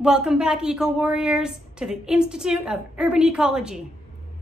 Welcome back, Eco Warriors, to the Institute of Urban Ecology.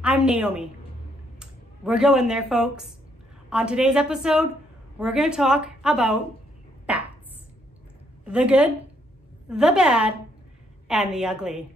I'm Naomi. We're going there, folks. On today's episode, we're going to talk about bats. The good, the bad, and the ugly.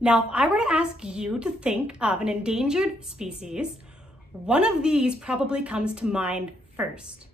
Now, if I were to ask you to think of an endangered species, one of these probably comes to mind first.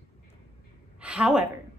However,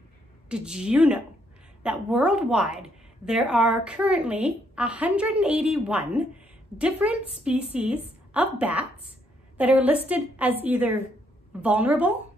did you know that worldwide there are currently 181 different species of bats that are listed as either vulnerable,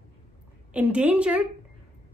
endangered,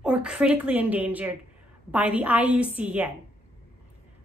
or critically endangered by the IUCN.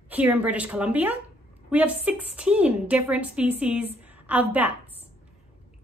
Here in British Columbia, we have 16 different species of bats,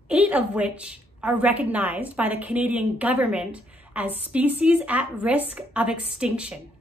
eight of which are recognized by the Canadian government as species at risk of extinction.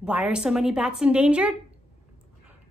Why are so many bats endangered?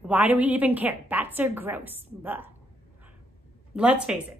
Why do we even care? Bats are gross. Blah. Let's face it,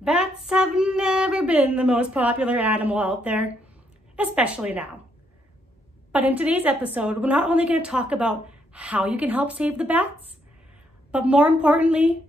bats have never been the most popular animal out there, especially now. But in today's episode, we're not only going to talk about how you can help save the bats, but more importantly,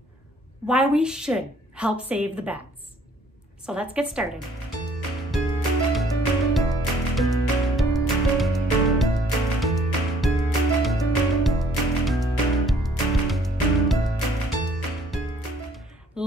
why we should help save the bats. So let's get started.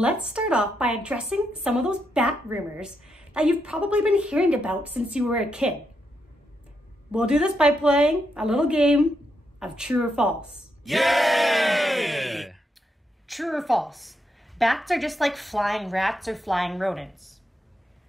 Let's start off by addressing some of those bat rumors that you've probably been hearing about since you were a kid. We'll do this by playing a little game of true or false. Yay! True or false? Bats are just like flying rats or flying rodents.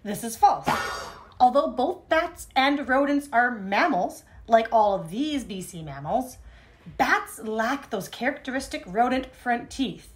This is false. Although both bats and rodents are mammals, like all of these BC mammals, bats lack those characteristic rodent front teeth.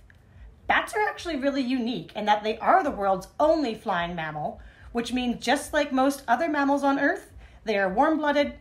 Bats are actually really unique in that they are the world's only flying mammal, which means just like most other mammals on Earth, they are warm blooded,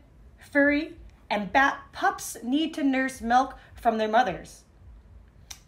furry, and bat pups need to nurse milk from their mothers.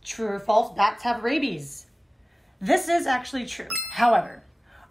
True or false, bats have rabies. This is actually true. However,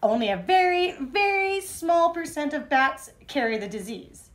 only a very, very small percent of bats carry the disease.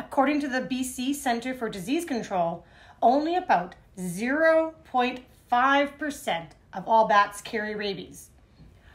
According to the BC Centre for Disease Control, only about 0.5% of all bats carry rabies.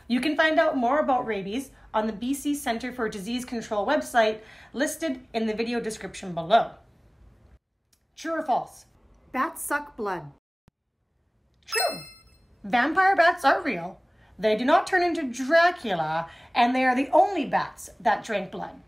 You can find out more about rabies on the BC Centre for Disease Control website listed in the video description below. True or false? Bats suck blood. True. Vampire bats are real. They do not turn into Dracula, and they are the only bats that drink blood.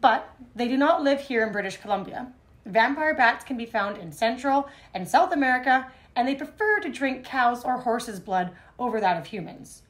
But they do not live here in British Columbia. Vampire bats can be found in Central and South America, and they prefer to drink cows' or horses' blood over that of humans.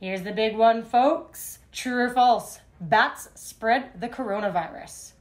Here's the big one, folks. True or false? Bats spread the coronavirus.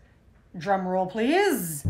Drum roll, please.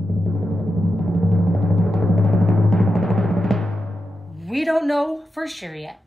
We don't know for sure yet.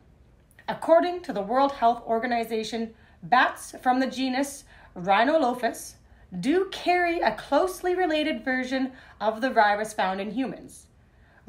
According to the World Health Organization, bats from the genus Rhinolophus do carry a closely related version of the virus found in humans.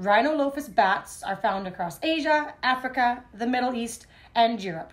Rhinolophus bats are found across Asia, Africa, the Middle East, and Europe.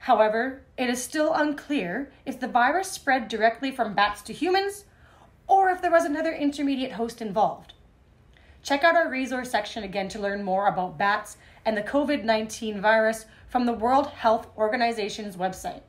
However, it is still unclear if the virus spread directly from bats to humans or if there was another intermediate host involved. Check out our resource section again to learn more about bats and the COVID 19 virus from the World Health Organization's website.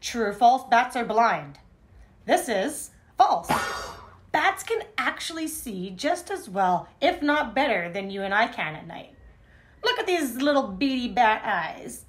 True or false, bats are blind. This is false. Bats can actually see just as well, if not better, than you and I can at night. Look at these little beady bat eyes.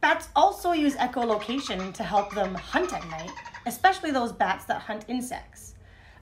Bats also use echolocation to help them hunt at night, especially those bats that hunt insects.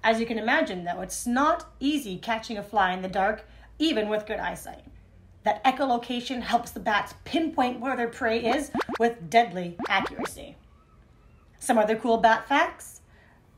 As you can imagine, though, it's not easy catching a fly in the dark, even with good eyesight. That echolocation helps the bats pinpoint where their prey is with deadly accuracy. Some other cool bat facts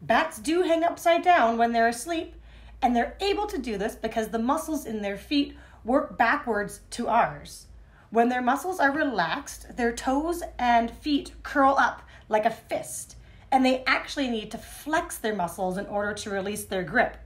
bats do hang upside down when they're asleep, and they're able to do this because the muscles in their feet work backwards to ours. When their muscles are relaxed, their toes and feet curl up like a fist and they actually need to flex their muscles in order to release their grip.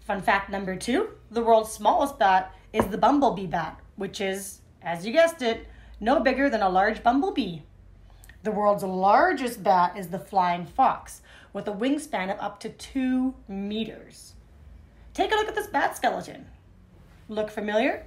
Fun fact number two the world's smallest bat is the bumblebee bat, which is, as you guessed it, no bigger than a large bumblebee. The world's largest bat is the flying fox, with a wingspan of up to two meters. Take a look at this bat skeleton. Look familiar?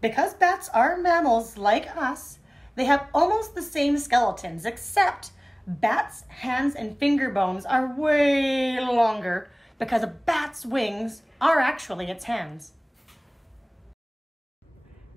Because bats are mammals like us, they have almost the same skeletons, except bats' hands and finger bones are way longer because a bat's wings are actually its hands.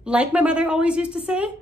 Like my mother always used to say,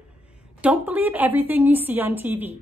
don't believe everything you see on TV.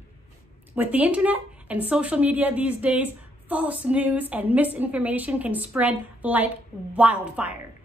With the internet and social media these days, false news and misinformation can spread like wildfire.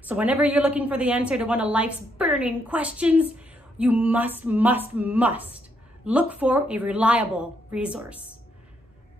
So whenever you're looking for the answer to one of life's burning questions, you must, must, must look for a reliable resource.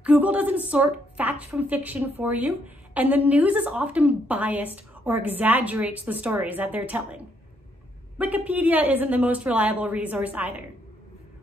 Google doesn't sort fact from fiction for you, and the news is often biased or exaggerates the stories that they're telling. Wikipedia isn't the most reliable resource either.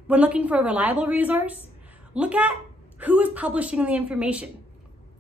When looking for a reliable resource, look at who is publishing the information.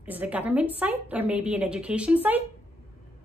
Is it a government site or maybe an education site?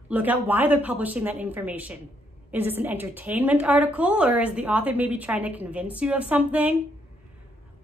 Look at why they're publishing that information. Is this an entertainment article or is the author maybe trying to convince you of something?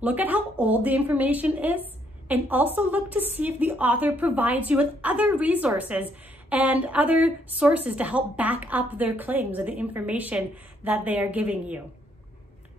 Look at how old the information is and also look to see if the author provides you with other resources and other sources to help back up their claims or the information that they are giving you.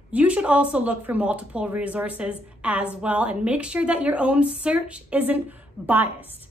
You should also look for multiple resources as well and make sure that your own search isn't biased.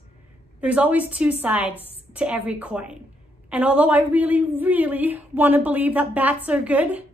There's always two sides to every coin. And although I really, really want to believe that bats are good,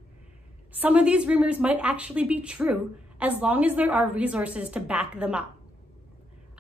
some of these rumors might actually be true as long as there are resources to back them up.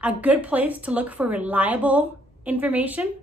A good place to look for reliable information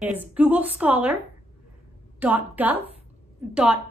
is Google Scholar, .gov,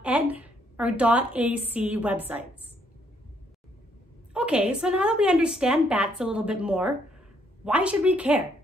.ed, or .ac websites. Okay, so now that we understand bats a little bit more, why should we care?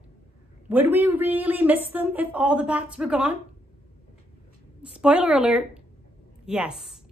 Would we really miss them if all the bats were gone? Spoiler alert, yes.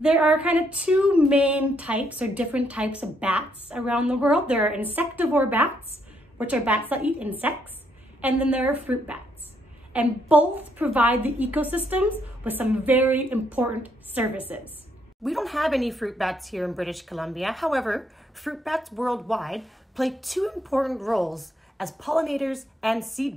There are kind of two main types or different types of bats around the world. There are insectivore bats, which are bats that eat insects, and then there are fruit bats. And both provide the ecosystems with some very important services. We don't have any fruit bats here in British Columbia. However, fruit bats worldwide play two important roles as pollinators and seed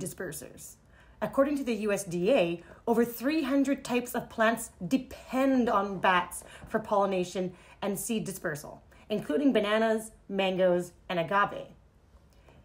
dispersers. According to the USDA, over 300 types of plants depend on bats for pollination and seed dispersal, including bananas, mangoes, and agave.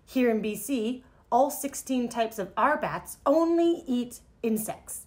Here in BC, all 16 types of our bats only eat insects,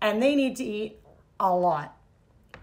and they need to eat a lot.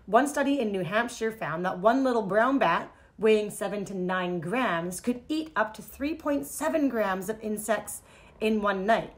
One study in New Hampshire found that one little brown bat weighing 7 to 9 grams could eat up to 3.7 grams of insects in one night.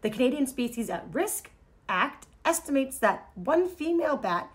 The Canadian Species at Risk Act estimates that one female bat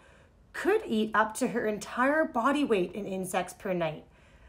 could eat up to her entire body weight in insects per night.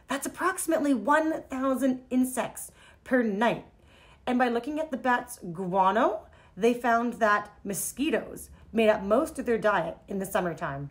That's approximately 1,000 insects per night. And by looking at the bat's guano, they found that mosquitoes made up most of their diet in the summertime.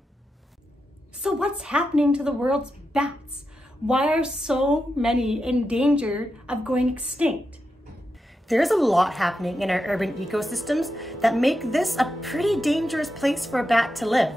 So what's happening to the world's bats? Why are so many in danger of going extinct? There's a lot happening in our urban ecosystems that make this a pretty dangerous place for a bat to live.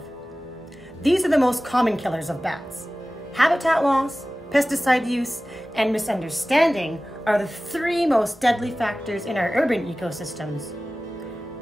These are the most common killers of bats. Habitat loss, pesticide use, and misunderstanding are the three most deadly factors in our urban ecosystems.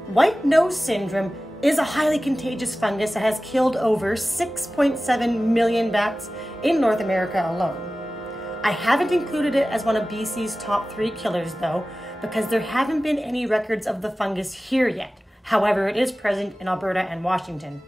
White nose syndrome is a highly contagious fungus that has killed over 6.7 million bats in North America alone. I haven't included it as one of BC's top three killers though, because there haven't been any records of the fungus here yet. However, it is present in Alberta and Washington.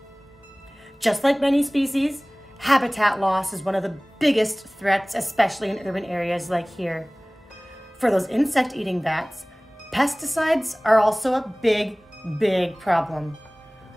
Just like many species, habitat loss is one of the biggest threats, especially in urban areas like here. For those insect eating bats, pesticides are also a big, big problem.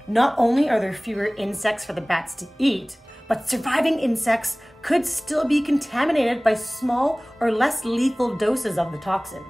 Not only are there fewer insects for the bats to eat, but surviving insects could still be contaminated by small or less lethal doses of the toxin.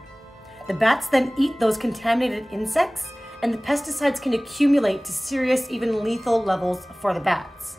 The bats then eat those contaminated insects, and the pesticides can accumulate to serious, even lethal levels for the bats.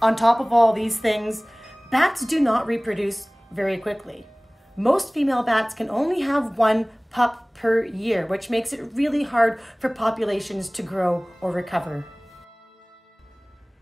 On top of all these things, bats do not reproduce very quickly. Most female bats can only have one pup per year, which makes it really hard for populations to grow or recover.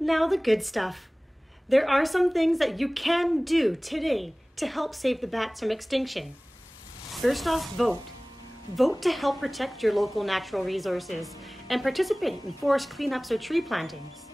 Now, the good stuff. There are some things that you can do today to help save the bats from extinction. First off, vote. Vote to help protect your local natural resources and participate in forest cleanups or tree plantings.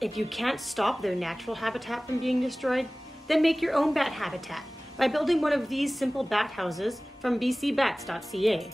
If you can't stop their natural habitat from being destroyed, then make your own bat habitat by building one of these simple bat houses from bcbats.ca.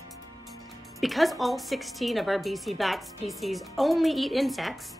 Because all 16 of our BC bat species only eat insects,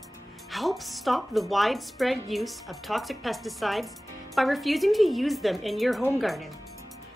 help stop the widespread use of toxic pesticides by refusing to use them in your home garden.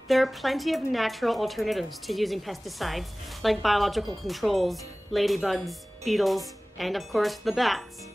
There are plenty of natural alternatives to using pesticides, like biological controls, ladybugs, beetles, and of course the bats.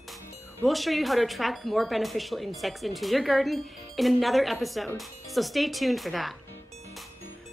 We'll show you how to attract more beneficial insects into your garden in another episode, so stay tuned for that.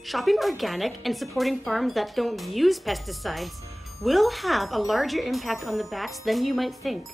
Shopping organic and supporting farms that don't use pesticides will have a larger impact on the bats than you might think.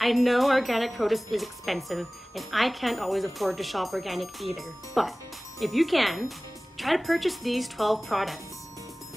I know organic produce is expensive and I can't always afford to shop organic either, but if you can, try to purchase these 12 products.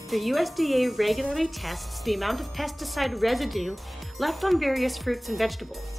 The USDA regularly tests the amount of pesticide residue left on various fruits and vegetables.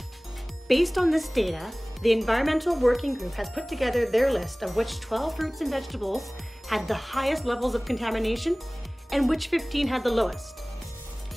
Based on this data, the Environmental Working Group has put together their list of which 12 fruits and vegetables had the highest levels of contamination and which 15 had the lowest.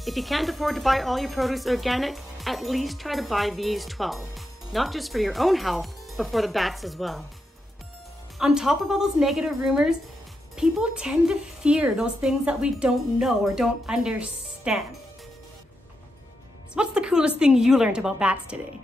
If you can't afford to buy all your produce organic, at least try to buy these 12, not just for your own health, but for the bats as well. On top of all those negative rumors, people tend to fear those things that we don't know or don't understand. So what's the coolest thing you learned about bats today?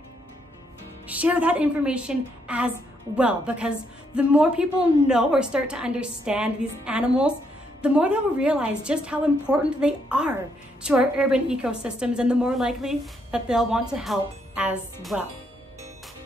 Share that information as well because the more people know or start to understand these animals, the more they'll realize just how important they are to our urban ecosystems and the more likely that they'll want to help as well.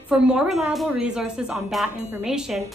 For more reliable resources on bat information,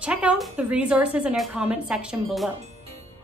check out the resources in our comment section below.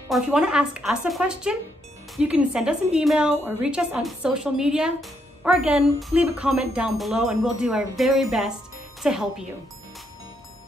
Or if you want to ask us a question, you can send us an email or reach us on social media, or again, leave a comment down below and we'll do our very best to help you.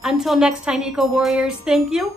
Until next time, Eco Warriors, thank you,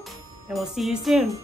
and we'll see you soon.